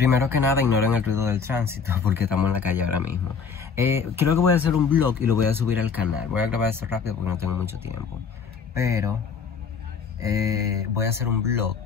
Primero que nada, ignoren el ruido del tránsito porque estamos en la calle ahora mismo. Eh, creo que voy a hacer un vlog y lo voy a subir al canal. Voy a grabar esto rápido porque no tengo mucho tiempo. Pero eh, voy a hacer un vlog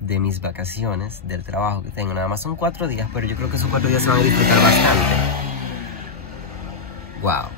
de mis vacaciones, del trabajo que tengo. Nada más son cuatro días, pero yo creo que esos cuatro días se van a disfrutar bastante. Wow.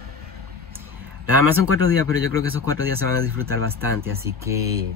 Nada más son cuatro días, pero yo creo que esos cuatro días se van a disfrutar bastante. Así que,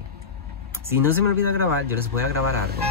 si no se me olvida grabar, yo les voy a grabar algo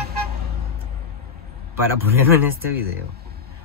para ponerlo en este video.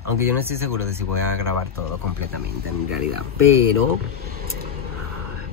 Aunque yo no estoy seguro de si voy a grabar todo completamente en realidad. Pero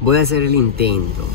voy a hacer el intento.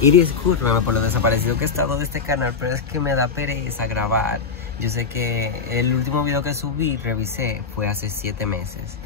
Y discúlpeme por lo desaparecido que he estado de este canal, pero es que me da pereza grabar. Yo sé que el último video que subí, revisé, fue hace 7 meses.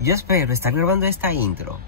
Yo espero estar grabando esta intro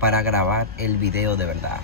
para grabar el video de verdad.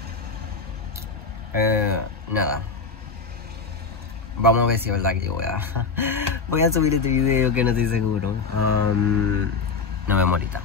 Eh, nada. Vamos a ver si es verdad que voy a, subir este video que no estoy seguro. Um, nos vemos ahorita.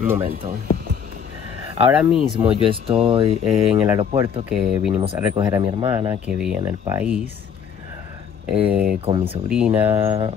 Un momento. Ahora mismo yo estoy en el aeropuerto que vinimos a recoger a mi hermana que vive en el país eh, con mi sobrina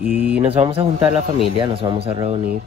y nos vamos a juntar la familia, nos vamos a reunir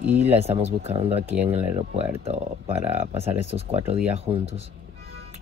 y la estamos buscando aquí en el aeropuerto para pasar estos cuatro días juntos.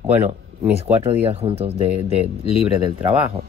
Bueno, mis cuatro días juntos de, de libre del trabajo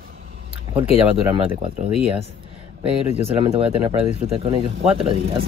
porque ya va a durar más de cuatro días pero yo solamente voy a tener para disfrutar con ellos cuatro días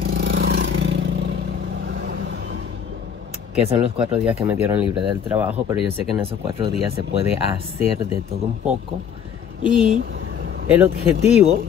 que son los cuatro días que me dieron libre del trabajo, pero yo sé que en esos cuatro días se puede hacer de todo un poco. Y el objetivo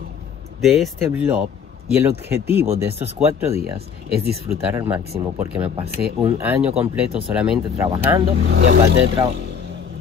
de este vlog y el objetivo de estos cuatro días es disfrutar al máximo porque me pasé un año completo solamente trabajando y aparte de trabajar...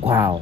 ¡Wow!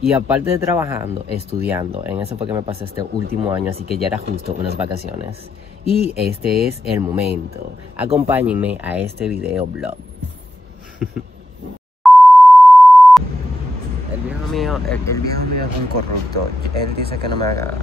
Y aparte de trabajando, estudiando. En eso fue que me pasé este último año, así que ya era justo unas vacaciones. Y este es el momento. Acompáñenme a este video blog. el viejo mío, el, viejo mío es un corrupto. Él dice que no me haga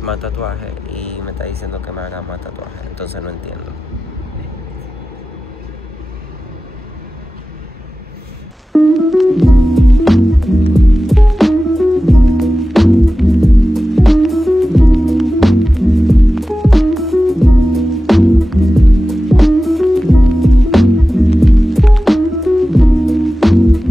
más tatuaje y me está diciendo que me haga más tatuaje. Entonces no entiendo.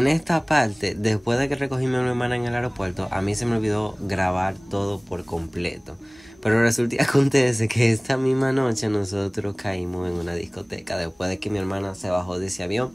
En esta parte, después de que recogí a mi hermana en el aeropuerto, a mí se me olvidó grabar todo por completo. Pero resulta que acontece que esta misma noche nosotros caímos en una discoteca. Después de que mi hermana se bajó de ese avión,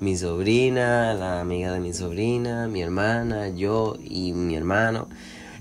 mi sobrina, la amiga de mi sobrina, mi hermana, yo y mi hermano.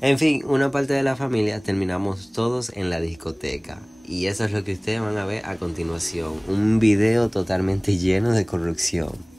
En fin, una parte de la familia terminamos todos en la discoteca. Y eso es lo que ustedes van a ver a continuación. Un video totalmente lleno de corrupción.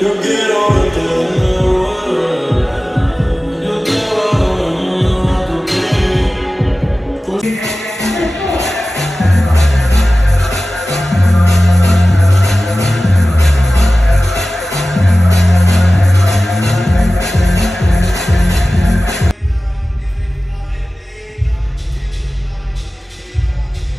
Yo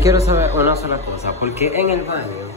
quiero saber una sola cosa, porque en el baño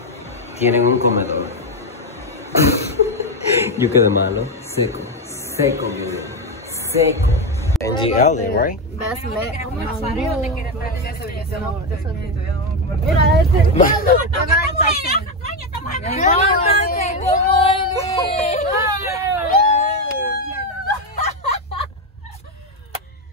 tienen un comedor. Yo quedé malo, seco, seco, video. seco. NGL, right? That's. Mira, este.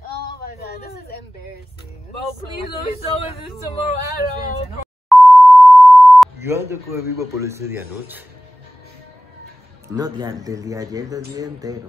Oh my god, this is embarrassing. Bro, please don't show us this tomorrow at all. Yo ando con el mismo policía de anoche. No, de, del día ayer, del día entero.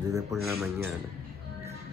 Desde por la mañana.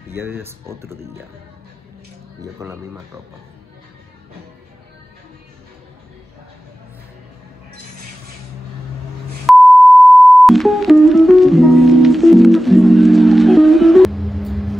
Y ya es otro día. Y yo con la misma ropa.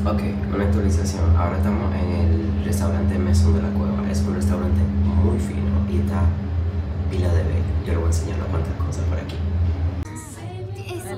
Ok, una actualización. Ahora estamos en el restaurante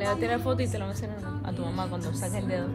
Le voy a tirar foto y te lo voy a a tu mamá cuando saque el dedo.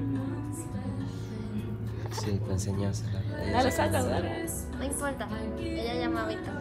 Sí, te enseñásela. Dale, saca, dale. No importa. Ella llama a Víctor.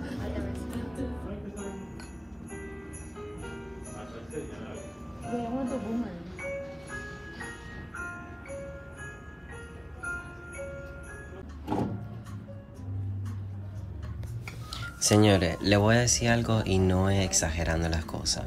Señores, le voy a decir algo y no es exagerando las cosas.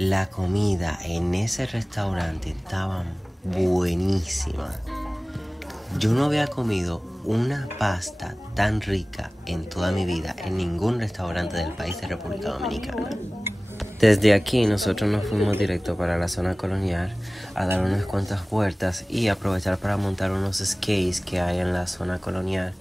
La comida en ese restaurante estaba buenísima. Yo no había comido una pasta tan rica en toda mi vida en ningún restaurante del país de República Dominicana. Desde aquí nosotros nos fuimos directo para la zona colonial a dar unas cuantas vueltas y aprovechar para montar unos skates que hay en la zona colonial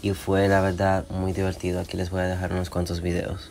y fue la verdad muy divertido. Aquí les voy a dejar unos cuantos videos.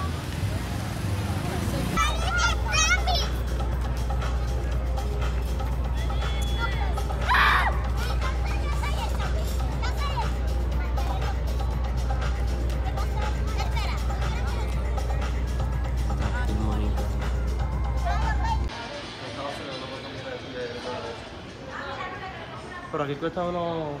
Pero aquí cuesta unos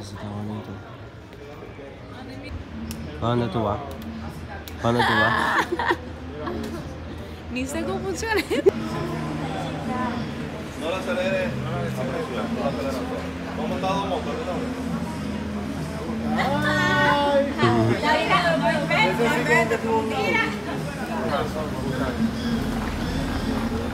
Eso está bonito. ¿Para dónde tú vas? ¿Para dónde tú vas? Ni sé cómo funciona. No la acelere. No la acelere. No la acelere.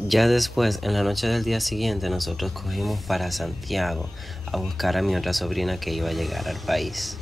Ya después, en la noche del día siguiente, nosotros cogimos para Santiago a buscar a mi otra sobrina que iba a llegar al país.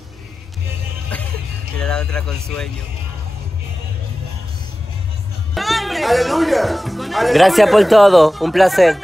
Mira la otra con sueño. Gracias por todo, un placer.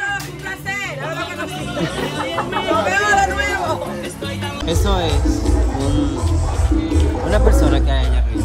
Eso es un- una persona que hay allá arriba.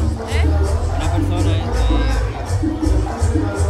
Una persona está ahí arriba.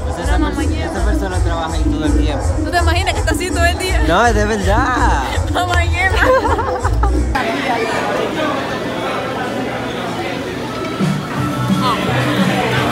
Pues esa, esa persona trabaja ahí todo el tiempo. ¿Tú te imaginas que está así todo el día? No, es de verdad. Mamañema.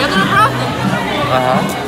¿Ya tú lo probaste? Ajá.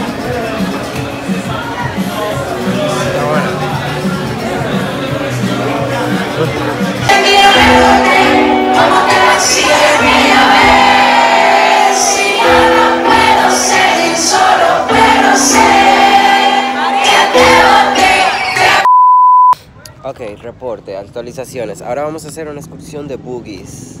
Reporte, actualizaciones. Ahora vamos a hacer una excursión de boogies.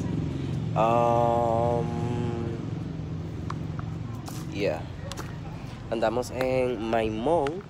Um, yeah. Andamos en Maimón,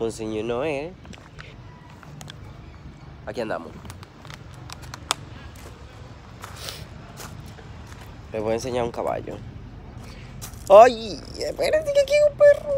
Monseñor Noel. Aquí andamos. Les voy a enseñar un caballo. ¡Ay! Espérate que aquí hay un perro.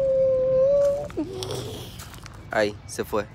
Ahí, se fue.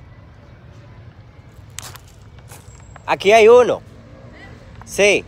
Aquí hay uno. Sí.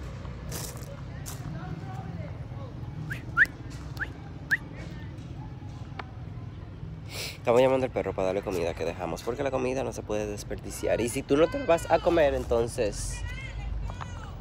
Estamos llamando al perro para darle comida que dejamos, porque la comida no se puede desperdiciar. Y si tú no te vas a comer, entonces...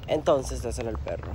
Entonces dáselo al perro.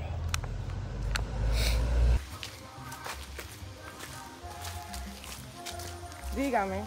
Dígame.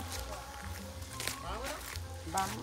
Vamos.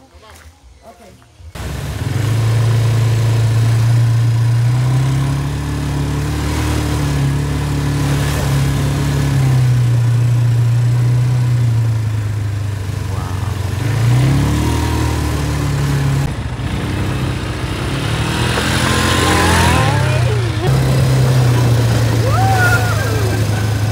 Ok.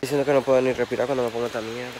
Diciendo que no puedo ni respirar cuando me pongo esta mierda.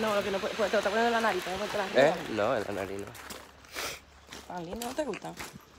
No, lo que no puede, pues, te lo está poniendo en la nariz, te ¿Eh? No, en la nariz no. ¿A mí no te gusta?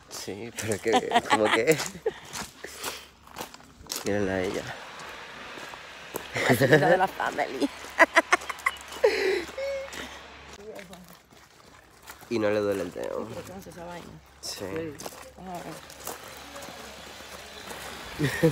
Sí, pero es que, como que. Mírenla a ella. La de la family. Y no le duele el dedo. ¿Por qué no hace esa vaina? Sí. Vamos a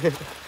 ver.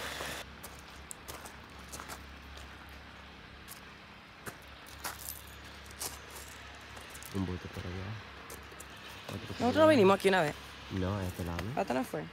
Un bote por allá. Nosotros no vinimos aquí una vez. No, a este lado. ¿Hasta no fue?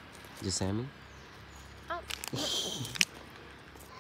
Yosemite.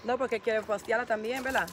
No, porque quiere postearla también, ¿verdad?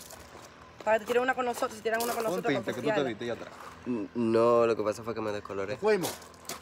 Para que tiren una con nosotros, si tiran una con nosotros, que tú te postearla. viste allá atrás. N- No, lo que pasa fue que me descoloré. Fuimos.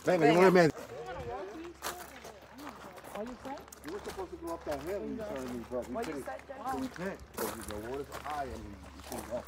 Venga, yo me medio.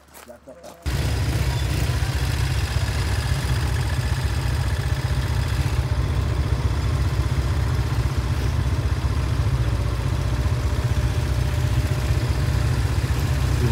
El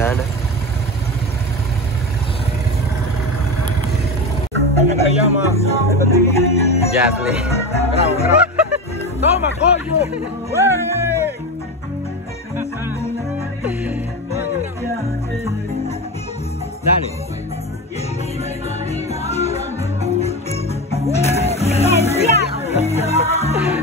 La mexicana. Se llama. Jasmine. ¡Toma, coño! ¡Wey! Dale.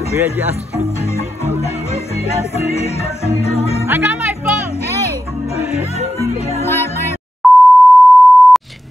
Mira Jasmine.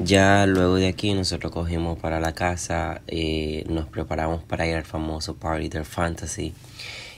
Ya luego de aquí nosotros cogimos para la casa, eh, nos preparamos para ir al famoso party del Fantasy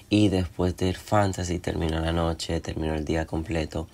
y después del Fantasy terminó la noche, terminó el día completo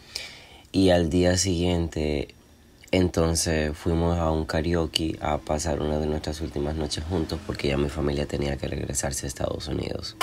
y al día siguiente entonces fuimos a un karaoke a pasar una de nuestras últimas noches juntos porque ya mi familia tenía que regresarse a Estados Unidos.